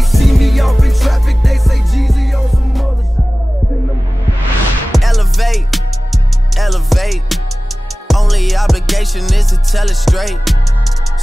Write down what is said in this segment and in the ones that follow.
They see me off in traffic, they say Jeezy on some other. Elevate, elevate. Only obligation is to tell it straight.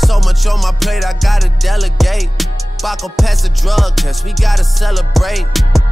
So much on my plate, I gotta delegate. Baco pass a drug test, we gotta celebrate.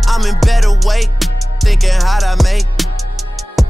I'm in better weight, thinking how'd I make.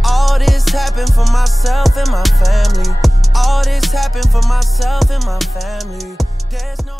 All this happened for myself and my family. All this happened for myself and my family. There's no